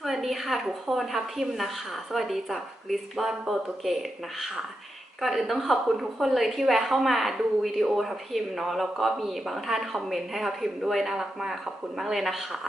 สวัสดีค่ะทุกคนทับทิมนะคะ สวัสดีจากลิสบอนโปรตุเกสนะคะ ก่อนอื่นต้องขอบคุณทุกคนเลยที่แวะเข้ามาดูวิดีโอทับทิมเนาะแล้วก็มีบางท่านคอมเมนต์ให้ทับทิมด้วยน่ารักมากขอบคุณมากเลยนะคะ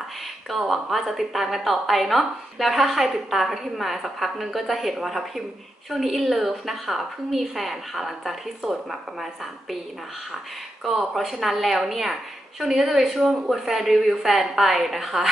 ก็หวังว่าจะติดตามกันต่อไปเนาะแล้วถ้าใครติดตามทับทิมมาสักพักหนึงก็จะเห็นว่าทับทิมช่วงนี้อินเลิฟนะคะเพิ่งมีแฟนค่ะหลังจากที่โสดมาประมาณ 3 ปีนะคะ ก็เพราะฉะนั้นแล้วเนี่ยช่วงนี้ก็จะเป็นช่วงอวดแฟนรีวิวแฟนไปนะคะ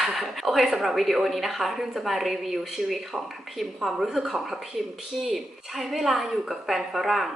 โอเคสำหรับวิดีโอนี้นะคะทับทิมจะมารีวิวชีวิตของทับทิมความรู้สึกของทับทิมที่ใช้เวลาอยู่กับแฟนฝรง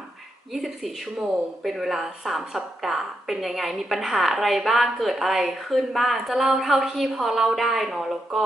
24 ชั่วโมง เป็นเวลา 3 สัปดาห์ เป็นยังไง มีปัญหาอะไรบ้าง เกิดอะไรขึ้นบ้าง จะเล่าเท่าที่พอเล่าได้เนาะ แล้วก็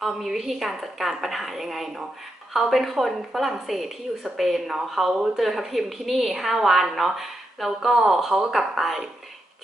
เอามีวิธีการจัดการปัญหายังไงเนาะเขาเป็นคนฝรั่งเศสที่อยู่สเปนเนาะเขาเจอทับทิมที่นี่ 5 วันเนาะ แล้วก็เขาก็กลับไป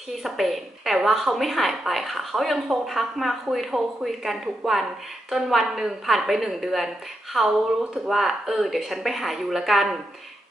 ที่สเปน แต่ว่าเขาไม่หายไปค่ะ เขายังคงทักมาคุยโทรคุยกันทุกวัน จนวันหนึ่งผ่านไปหนึ่งเดือน เขารู้สึกว่า เออ เดี๋ยวฉันไปหาอยู่ละกัน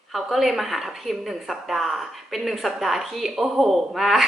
เขาก็เลยมาหาทัพทีมหนึ่งสัปดาห์ เป็นหนึ่งสัปดาห์ที่โอ้โหมาก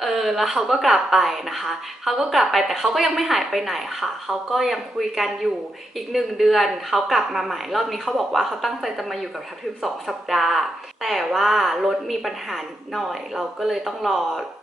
เออแล้วเขาก็กลับไปนะคะ เขาก็กลับไปแต่เขาก็ยังไม่หายไปไหนค่ะ เขาก็ยังคุยกันอยู่อีกหนึ่งเดือน เขากลับมาใหม่รอบนี้เขาบอกว่าเขาตั้งใจจะมาอยู่กับทัพทีมสองสัปดาห์ แต่ว่ารถมีปัญหาหน่อย เราก็เลยต้องรอ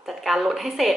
จัดการรถให้เสร็จ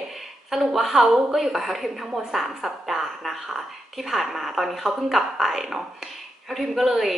สรุปว่าเขาก็อยู่กับทัพทีมทั้งหมด 3 สัปดาห์นะคะ ที่ผ่านมาตอนนี้เขาเพิ่งกลับไปเนาะทัพทีมก็เลย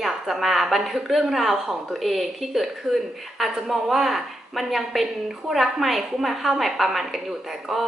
อยากจะมาบันทึกเรื่องราวของตัวเองที่เกิดขึ้น อาจจะมองว่ามันยังเป็นคู่รักใหม่คู่มาเข้าใหม่ประมาณกันอยู่ แต่ก็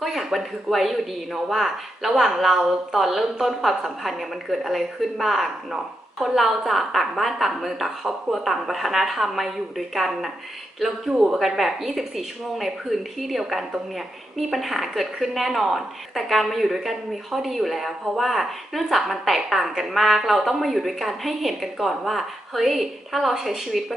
ก็อยากบันทึกไว้อยู่ดีเนาะว่า ระหว่างเราตอนเริ่มต้นความสัมพันธ์เนี่ยมันเกิดอะไรขึ้นบ้างเนาะ คนเราจากต่างบ้านต่างเมืองต่างครอบครัวต่างวัฒนธรรมมาอยู่ด้วยกันน่ะแล้วอยู่กันแบบ 24 ชั่วโมงในพื้นที่เดียวกันตรงเนี้ยมีปัญหาเกิดขึ้นแน่นอน แต่การมาอยู่ด้วยกันมีข้อดีอยู่แล้ว เพราะว่าเนื่องจากมันแตกต่างกันมาก เราต้องมาอยู่ด้วยกันให้เห็นกันก่อนว่า เฮ้ย ถ้าเราใช้ชีวิตปร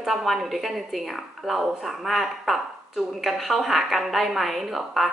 ะจำวันอยู่ด้วยกันจริงๆอะเราสามารถปรับจูนกันเข้าหากันได้ไหมนึกออกปะ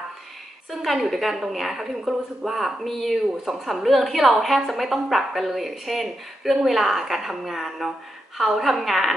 ซึ่งการอยู่ด้วยกันตรงนี้ทัพทิมก็รู้สึกว่ามีอยู่สองสามเรื่องที่เราแทบจะไม่ต้องปรับกันเลยอย่างเช่น เรื่องเวลาการทำงานเนาะเขาทำงาน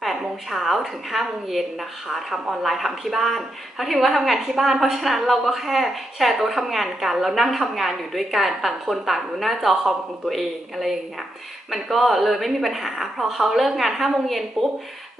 แปดโมงเช้าถึง5้าโมงเย็นนะคะทำออนไลน์ทำที่บ้านทัพทิมก็ทำงานที่บ้าน เพราะฉะนั้นเราก็แค่แชร์โต๊ะทำงานกัน แล้วนั่งทำงานอยู่ด้วยกันต่างคนต่างอยู่หน้าจอคอมของตัวเองอะไรอย่างเงี้ยมันก็เลยไม่มีปัญหา พอเขาเลิกงาน5้าโมงเย็นปุ๊บ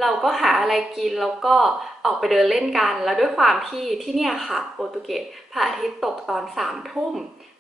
เราก็หาอะไรกินแล้วก็ออกไปเดินเล่นกัน แล้วด้วยความที่ที่เนี่ยค่ะโปรตุเกสพระอาทิตย์ตกตอน3ามทุ่ม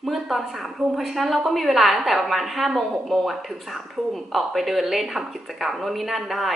มืดตอน3ามทุ่มเพราะฉะนั้นเราก็มีเวลาตั้งแต่ประมาณ5้าโมงหกโมงถึง3ามทุ่มออกไปเดินเล่นทำกิจกรรมโน่นนี่นั่นได้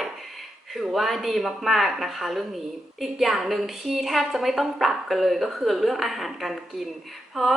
ถือว่าดีมากๆนะคะเรื่องนี้ อีกอย่างหนึ่งที่แทบจะไม่ต้องปรับกันเลยก็คือเรื่องอาหารการกิน เพราะ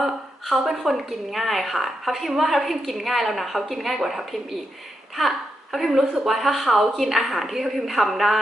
เขาเป็นคนกินง่ายค่ะทัพทิมว่าทัพทิมกินง่ายแล้วนะเขากินง่ายกว่าทัพทิมอีก ถ้าทัพทิมรู้สึกว่าถ้าเขากินอาหารที่ทัพทิมทำได้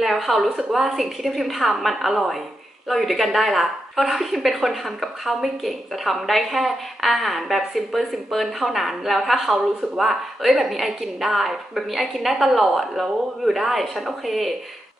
แล้วเขารู้สึกว่าสิ่งที่ทัพทิมทำมันอร่อย เราอยู่ด้วยกันได้ละเพราะทัพทิมเป็นคนทำกับข้าวไม่เก่ง จะทำได้แค่อาหารแบบซิมเพิลซิมเพิลเท่านั้น แล้วถ้าเขารู้สึกว่า เอ้ยแบบนี้ไอกินได้ แบบนี้ไอกินได้ตลอดแล้วอยู่ได้ฉันโอเค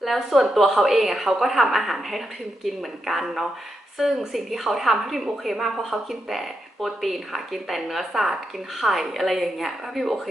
แล้วส่วนตัวเขาเองอะเขาก็ทำอาหารให้ทัพทิมกินเหมือนกันเนาะซึ่งสิ่งที่เขาทำทัพทิมโอเคมากเพราะเขากินแต่โปรตีนค่ะกินแต่เนื้อสัตว์กินไข่อะไรอย่างเงี้ยทัพทิมโอเค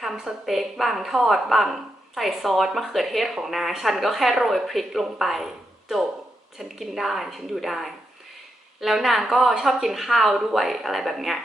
ทำสเต็กบ้างทอดบ้างใส่ซอสมะเขือเทศของนาฉันก็แค่โรยพริกลงไปจบ ฉันกินได้ฉันอยู่ได้ แล้วนางก็ชอบกินข้าวด้วยอะไรแบบเนี้ย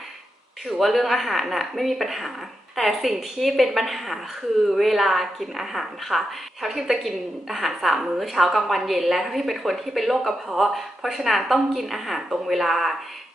ถือว่าเรื่องอาหารน่ะไม่มีปัญหา แต่สิ่งที่เป็นปัญหาคือเวลากินอาหารค่ะเทัพทิมจะกินอาหารสามมื้อเช้ากลางวันเย็นและทัพทิมเป็นคนที่เป็นโรคกระเพาะ เพราะฉะนั้นต้องกินอาหารตรงเวลา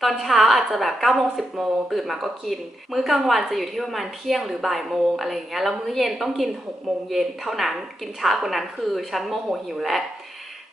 ตอนเช้าอาจจะแบบ9ก้าโมงสิบโมงตื่นมาก็กิน มื้อกลางวันจะอยู่ที่ประมาณเที่ยงหรือบ่ายโมงอะไรอย่างเงี้ยแล้วมื้อเย็นต้องกิน6กโมงเย็นเท่านั้นกินช้ากว่านั้นคือฉันโมโหหิวแล้ว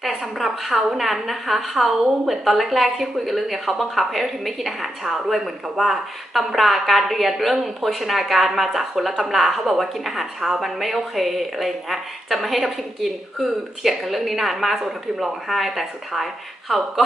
แต่สำหรับเขานั้นนะคะเขาเหมือนตอนแรก ๆ ที่คุยกันเรื่องเนี่ยเขาบังคับให้เราทิมไม่กินอาหารเช้าด้วยเหมือนกับว่าตำราการเรียนเรื่องโภชนาการมาจากคนละตำราเขาบอกว่ากินอาหารเช้ามันไม่โอเคอะไรอย่างเงี้ยจะไม่ให้ทัพทิมกินคือเถียงกันเรื่องนี้นานมากจนทัพทิมร้องไห้ แต่สุดท้ายเขาก็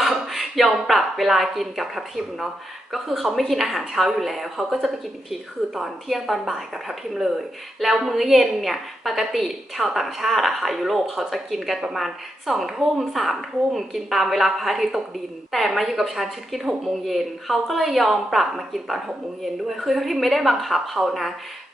ยอมปรับเวลากินกับทัพทิมเนาะ ก็คือเขาไม่กินอาหารเช้าอยู่แล้ว เขาก็จะไปกินอีกทีคือตอนเที่ยงตอนบ่ายกับทัพทิมเลย แล้วมื้อเย็นเนี่ยปกติชาวต่างชาติอะค่ะยุโรปเขาจะกินกันประมาณ2องทุ่มสามทุ่มกินตามเวลาพระอาทิตย์ตกดิน แต่มาอยู่กับฉันฉันกินหกโมงเย็นเขาก็เลยยอมปรับมากินตอนหกโมงเย็นด้วยคือทัพทิมไม่ได้บังคับเขานะ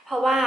เพราะว่า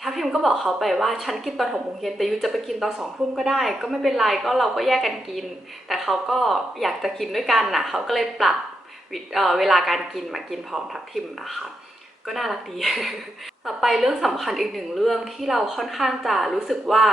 ทัพทิมก็บอกเขาไปว่าฉันกินตอนหกโมงเย็นแต่ยูจะไปกินตอนสองทุ่มก็ได้ ก็ไม่เป็นไรก็เราก็แยกกันกิน แต่เขาก็อยากจะกินด้วยกันนะเขาก็เลยปรับ เเวลาการกินมากินพร้อมทับทิมนะคะ ก็น่ารักดี ต่อไปเรื่องสำคัญอีกหนึ่งเรื่องที่เราค่อนข้างจะรู้สึกว่า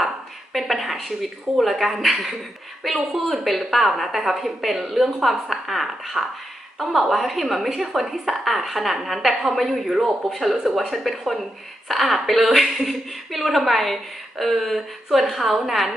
เป็นปัญหาชีวิตคู่ละกัน ไม่รู้คู่อื่นเป็นหรือเปล่านะ แต่ทับทิมเป็นเรื่องความสะอาดค่ะต้องบอกว่าทัพทิมมันไม่ใช่คนที่สะอาดขนาดนั้น แต่พอมาอยู่ยุโรปปุ๊บฉันรู้สึกว่าฉันเป็นคนสะอาดไปเลย ไม่รู้ทำไมเออส่วนเขานั้น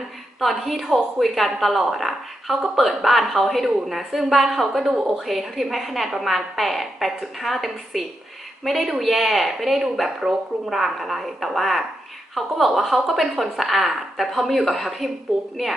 ตอนที่โทรคุยกันตลอดอะ่ะเขาก็เปิดบ้านเขาให้ดูนะ ซึ่งบ้านเขาก็ดูโอเคทัพทิมให้คะแนนประมาณ 8 8.5 เต็ม 10 ไม่ได้ดูแย่ ไม่ได้ดูแบบรกรุงรังอะไร แต่ว่าเขาก็บอกว่าเขาก็เป็นคนสะอาด แต่พอมาอยู่กับทัพทิมปุ๊บเนี่ย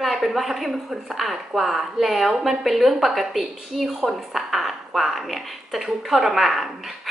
กลายเป็นว่าทัพทิมเป็นคนสะอาดกว่า แล้วมันเป็นเรื่องปกติที่คนสะอาดกว่าเนี่ยจะทุกข์ทรมาน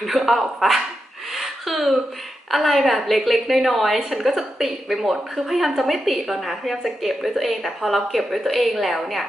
นึกออกปะคือ อะไรแบบเล็กๆ น้อยๆ ฉันก็จะติไปหมด คือพยายามจะไม่ติแล้วนะ พยายามจะเก็บด้วยตัวเอง แต่พอเราเก็บด้วยตัวเองแล้วเนี่ย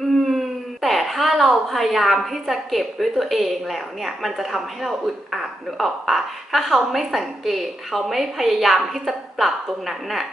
อืมแต่ถ้าเราพยายามที่จะเก็บด้วยตัวเองแล้วเนี่ย มันจะทำให้เราอึดอัดนึกออกปะถ้าเขาไม่สังเกต เขาไม่พยายามที่จะปรับตรงนั้นน่ะ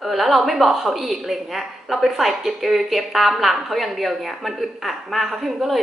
เออแล้วเราไม่บอกเขาอีกอะไรเงี้ย เราเป็นฝ่ายเก็บเก็บเก็บตามหลังเขาอย่างเดียวเงี้ย มันอึดอัดมากครับพิมก็เลย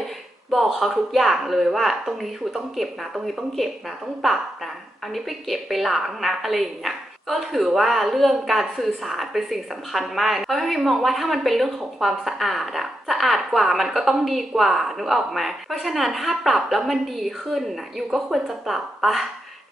บอกเขาทุกอย่างเลยว่า ตรงนี้ถูต้องเก็บนะ ตรงนี้ต้องเก็บนะ ต้องปรับนะ อันนี้ไปเก็บไปล้างนะอะไรอย่างเงี้ยก็ถือว่าเรื่องการสื่อสารเป็นสิ่งสำคัญมาก เพราะพิมมองว่าถ้ามันเป็นเรื่องของความสะอาดอะสะอาดกว่ามันก็ต้องดีกว่านึกออกไหมเพราะฉะนั้นถ้าปรับแล้วมันดีขึ้นนะยูก็ควรจะปรับปะ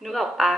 นึกออกปะ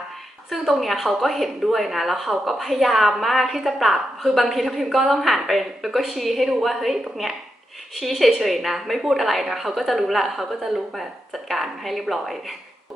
ซึ่งตรงเนี้ยเขาก็เห็นด้วยนะ แล้วเขาก็พยายามมากที่จะปรับ คือบางทีทัพทิมก็ต้องหันไป แล้วก็ชี้ให้ดูว่าเฮ้ยตรงเนี้ยชี้เฉยๆนะ ไม่พูดอะไรนะเขาก็จะรู้ละเขาก็จะรู้มาจัดการให้เรียบร้อย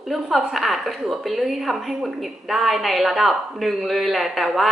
เรื่องความสะอาดก็ถือว่าเป็นเรื่องที่ทำให้หงุดหงิดได้ในระดับหนึ่งเลยแหละ แต่ว่า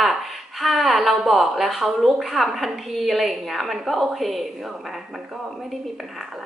ถ้าเราบอกแล้วเขาลุกทำทันทีอะไรอย่างเงี้ย มันก็โอเคนึกออกไหมมันก็ไม่ได้มีปัญหาอะไร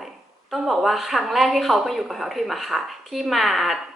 ต้องบอกว่าครั้งแรกที่เขามาอยู่กับแถวทิมอะค่ะ ที่มา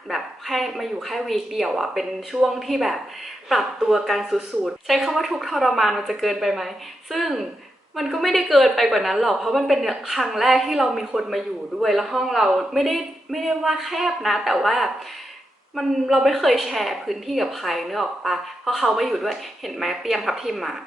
แบบแค่มาอยู่แค่วีคเดียวอะเป็นช่วงที่แบบปรับตัวกันสุดๆใช้คำว่าทุกทรมานมันจะเกินไปไหมซึ่ง มันก็ไม่ได้เกินไปกว่านั้นหรอก เพราะมันเป็นครั้งแรกที่เรามีคนมาอยู่ด้วย แล้วห้องเราไม่ได้ไม่ได้ว่าแคบนะ แต่ว่ามันเราไม่เคยแชร์พื้นที่กับใครเนื้อออกปะเพราะเขามาอยู่ด้วย เห็นไหมเตียงทับทิมอะ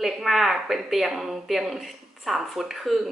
เล็กมาก เป็นเตียงเตียงสามฟุตครึ่ง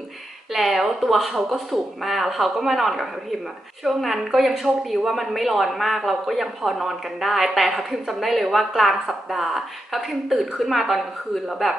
แล้วตัวเขาก็สูงมาก เขาก็มานอนกับทัพทิมอะช่วงนั้นก็ยังโชคดีว่ามันไม่ร้อนมาก เราก็ยังพอนอนกันได้ แต่ทัพทิมจำได้เลยว่ากลางสัปดาห์ทัพทิมตื่นขึ้นมาตอนกลางคืนแล้วแบบ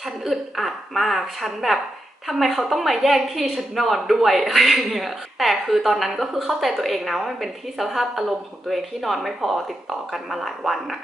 ฉันอึดอัดมาก ฉันแบบทำไมเขาต้องมาแย่งที่ฉันนอนด้วยอะไรอย่างเงี้ย แต่คือตอนนั้นก็คือเข้าใจตัวเองนะว่ามันเป็นที่สภาพอารมณ์ของตัวเองที่นอนไม่พอติดต่อกันมาหลายวันน่ะ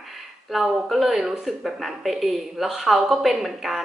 เราก็เลยรู้สึกแบบนั้นไปเอง แล้วเขาก็เป็นเหมือนกัน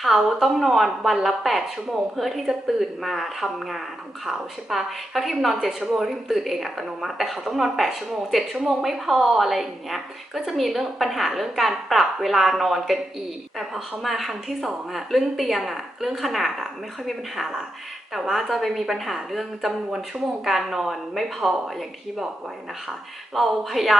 เขาต้องนอนวันละ 8 ชั่วโมง เพื่อที่จะตื่นมาทำงานของเขาใช่ปะถ้าทิมนอน 7 ชั่วโมงทิมตื่นเองอัตโนมัติ แต่เขาต้องนอน 8 ชั่วโมง 7 ชั่วโมงไม่พออะไรอย่างเงี้ย ก็จะมีเรื่องปัญหาเรื่องการปรับเวลานอนกันอีก แต่พอเขามาครั้งที่สองอะเรื่องเตียงอะเรื่องขนาดอะไม่ค่อยมีปัญหาละ แต่ว่าจะไปมีปัญหาเรื่องจำนวนชั่วโมงการนอนไม่พออย่างที่บอกไว้นะคะ เราพยายา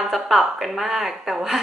มจะปรับกันมาก แต่ว่า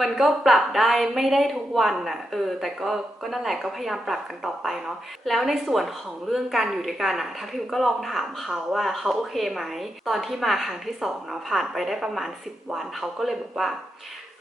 มันก็ปรับได้ไม่ได้ทุกวันน่ะ เออ แต่ก็ก็นั่นแหละก็พยายามปรับกันต่อไปเนาะแล้วในส่วนของเรื่องการอยู่ด้วยกันอะทัพทิมก็ลองถามเขาว่าเขาโอเคไหม ตอนที่มาครั้งที่สองเนาะผ่านไปได้ประมาณ 10 วันเขาก็เลยบอกว่า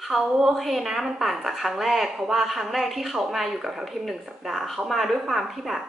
เขาโอเคนะมันต่างจากครั้งแรก เพราะว่าครั้งแรกที่เขามาอยู่กับแถวทีมหนึ่งสัปดาห์เขามาด้วยความที่แบบ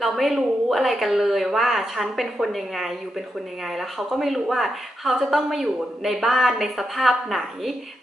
เราไม่รู้อะไรกันเลยว่าฉันเป็นคนยังไงอยู่เป็นคนยังไงแล้วเขาก็ไม่รู้ว่าเขาจะต้องมาอยู่ในบ้านในสภาพไหน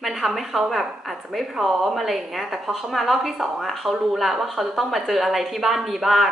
มันทำให้เขาแบบอาจจะไม่พร้อมอะไรอย่างเงี้ยแต่พอเขามารอบที่สองอะเขารู้แล้วว่าเขาจะต้องมาเจออะไรที่บ้านนี้บ้าง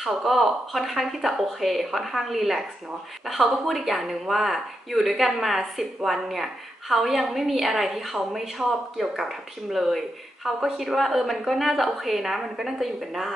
เขาก็ค่อนข้างที่จะโอเค ค่อนข้างรีแลกซ์เนาะแล้วเขาก็พูดอีกอย่างหนึ่งว่า อยู่ด้วยกันมา 10 วันเนี่ยเขายังไม่มีอะไรที่เขาไม่ชอบเกี่ยวกับทัพทิมเลย เขาก็คิดว่าเออมันก็น่าจะโอเคนะ มันก็น่าจะอยู่กันได้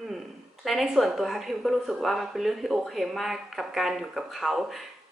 อืมและในส่วนตัวทัพทิมก็รู้สึกว่ามันเป็นเรื่องที่โอเคมากกับการอยู่กับเขา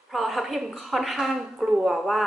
เพราะทัพทิมค่อนข้างกลัวว่า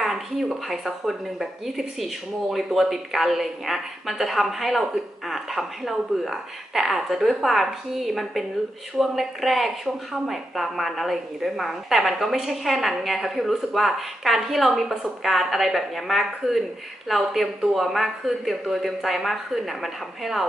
การที่อยู่กับใครสักคนหนึ่งแบบ 24 ชั่วโมงเลยตัวติดกันอะไรเงี้ย มันจะทำให้เราอึดอัดทำให้เราเบื่อ แต่อาจจะด้วยความที่มันเป็นช่วงแรก ๆ ช่วงเข้าใหม่ปลามันอะไรอย่างงี้ด้วยมั้ง แต่มันก็ไม่ใช่แค่นั้นไงทัพทิมรู้สึกว่าการที่เรามีประสบการณ์อะไรแบบเนี้ยมากขึ้น เราเตรียมตัวมากขึ้น เตรียมตัวเตรียมใจมากขึ้นอะมันทำให้เรา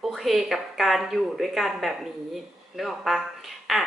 โอเคกับการอยู่ด้วยกันแบบนี้นึกออกปะอะ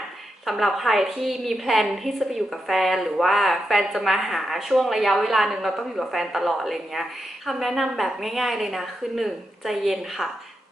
สำหรับใครที่มีแพลนที่จะไปอยู่กับแฟน หรือว่าแฟนจะมาหาช่วงระยะเวลาหนึ่งเราต้องอยู่กับแฟนตลอดอะไรเงี้ยคำแนะนำแบบง่าย ๆเลยนะคือหนึ่งใจเย็นค่ะ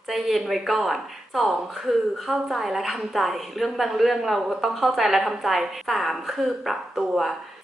ใจเย็นไว้ก่อนสองคือเข้าใจและทำใจ เรื่องบางเรื่องเราต้องเข้าใจและทำใจสามคือปรับตัว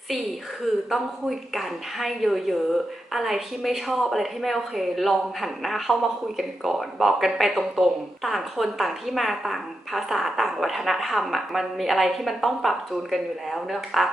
สี่คือต้องคุยกันให้เยอะๆ อะไรที่ไม่ชอบอะไรที่ไม่โอเค ลองหันหน้าเข้ามาคุยกันก่อน บอกกันไปตรงๆ ต่างคนต่างที่มาต่างภาษาต่างวัฒนธรรมอะมันมีอะไรที่มันต้องปรับจูนกันอยู่แล้วเนอะปะ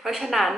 เพราะฉะนั้น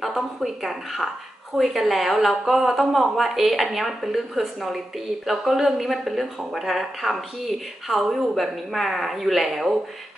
เราต้องคุยกันค่ะ คุยกันแล้วแล้วก็ต้องมองว่าเอ๊ะอันนี้มันเป็นเรื่อง personality แล้วก็เรื่องนี้มันเป็นเรื่องของวัฒนธรรมที่เขาอยู่แบบนี้มาอยู่แล้ว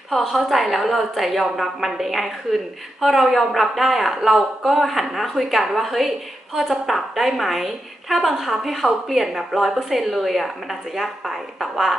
พอเข้าใจแล้วเราจะยอมรับมันได้ง่ายขึ้น พอเรายอมรับได้อะเราก็หันหน้าคุยกันว่าเฮ้ยพอจะปรับได้ไหม ถ้าบังคับให้เขาเปลี่ยนแบบร้อยเปอร์เซ็นเลยอะมันอาจจะยากไป แต่ว่า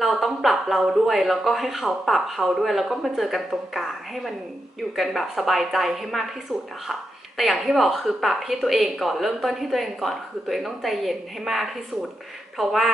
เราต้องปรับเราด้วย แล้วก็ให้เขาปรับเขาด้วย แล้วก็มาเจอกันตรงกลางให้มันอยู่กันแบบสบายใจให้มากที่สุดอะค่ะ แต่อย่างที่บอกคือปรับที่ตัวเองก่อนเริ่มต้นที่ตัวเองก่อนคือตัวเองต้องใจเย็นให้มากที่สุด เพราะว่า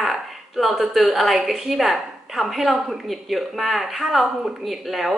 เราจะเจออะไรที่แบบทำให้เราหงุดหงิดเยอะมาก ถ้าเราหงุดหงิดแล้ว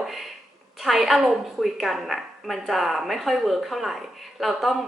ใช้อารมณ์คุยกันน่ะ มันจะไม่ค่อยเวิร์กเท่าไหร่ เราต้อง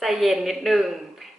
ใจเย็นนิดนึง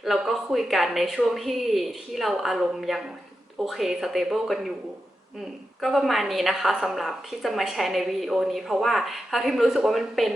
แล้วก็คุยกันในช่วงที่ที่เราอารมณ์ยังโอเคสเตเบิลกันอยู่ก็ประมาณนี้นะคะสำหรับที่จะมาแชร์ในวิดีโอนี้ เพราะว่าทัพทิมรู้สึกว่ามันเป็น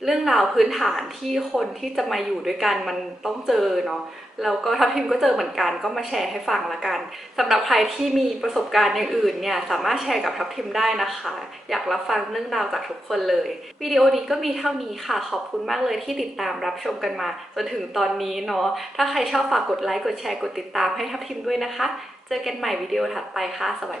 เรื่องราวพื้นฐานที่คนที่จะมาอยู่ด้วยกันมันต้องเจอเนาะแล้วก็ทัพทิมก็เจอเหมือนกันก็มาแชร์ให้ฟังละกันสำหรับใครที่มีประสบการณ์อย่างอื่นเนี่ยสามารถแชร์กับทัพทิมได้นะคะ อยากรับฟังเรื่องราวจากทุกคนเลยวิดีโอนี้ก็มีเท่านี้ค่ะ ขอบคุณมากเลยที่ติดตามรับชมกันมา จนถึงตอนนี้เนาะถ้าใครชอบฝากกดไลค์กดแชร์กดติดตามให้ทัพทิมด้วยนะคะ เจอกันใหม่วิดีโอถัดไปค่ะ สวัส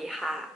ดีค่ะ